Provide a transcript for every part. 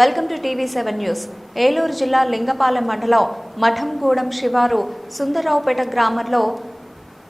Welcome to TV seven news. Eluru జిల్లా లింగపాలెం మండలం మఠంగూడెం శివారు సుందరరావుపేట గ్రామంలో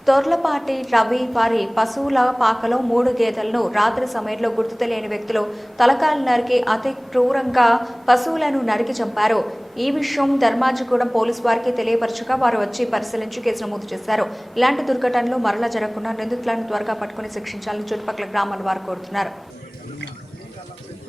తొర్లపాటి రవి వారి పశువుల పాకలో మూడు గేదెలను రాత్రి సమయంలో గుర్తు తెలియని వ్యక్తులు తలకాయలు నరికి అతి క్రూరంగా పశువులను నరికి చంపారు. ఈ విషయం ధర్మాజిగూడెం పోలీసు వారికి తెలియపరచగా వారు వచ్చి పరిశీలించి కేసు నమోదు చేశారు. ఇలాంటి దుర్ఘటనలు మరలా జరగకుండా నిందితులను త్వరగా పట్టుకుని శిక్షించాలని చుట్టుపక్కల గ్రామాల వారు కోరుతున్నారు.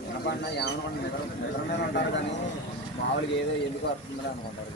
వినపడినా ఏమనుకుంటే నిద్ర నిద్రనే ఉంటారు కానీ మామూలుగా ఏదో ఎందుకు వస్తుందని అనుకుంటారు.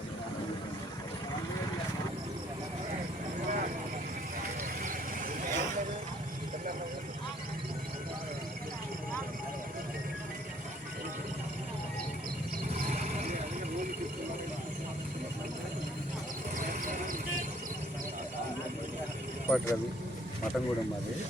పాటి రవి మటంగూడెం మాది.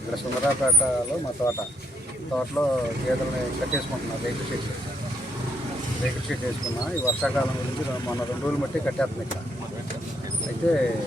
ఇక్కడ సుందరాపేటలో మా తోట. తోటలో గేదెలని కట్టేసుకుంటున్నా రేకుల షెడ్. రేకుల షెడ్ వేసుకున్నా ఈ వర్షాకాలం గురించి రెండు- మొన్న రెండు రోజులు బట్టి కట్టేస్తుంది ఇక్కడ. అయితే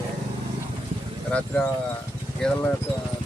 రాత్రి గేదెల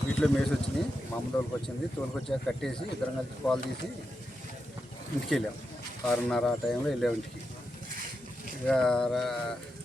వీటిలో మేసి వచ్చినాయి. మా అమ్మ వచ్చింది. తోలుకొచ్చాక కట్టేసి ఇద్దరం కలిసి పాలు తీసి ఇంటికి వెళ్ళాం. ఆరున్నర ఆ టైంలో వెళ్ళాం ఇంటికి. ఇక రా-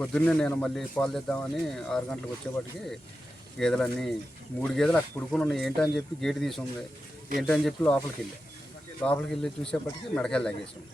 పొద్దున్నే నేను మళ్ళీ పాలు తెద్దామని ఆరు గంటలకు వచ్చేపటికి గేదెలన్నీ మూడు గేదెలు అక్కడ పుడుకుని ఉన్నాయి. ఏంటని చెప్పి గేటు తీసి ఉంది. ఏంటని చెప్పి లోపలికి వెళ్ళి. లోపలికి వెళ్ళి చూసేపటికి మెడకాయలు లాగేసాం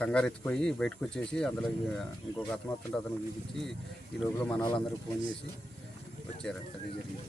కంగారు ఎత్తిపోయి బయటకు వచ్చేసి అందులో ఇంకొక అతను అతను చూపించి ఈ లోపల మన వాళ్ళందరూ ఫోన్ చేసి వచ్చారు. అది జరిగింది.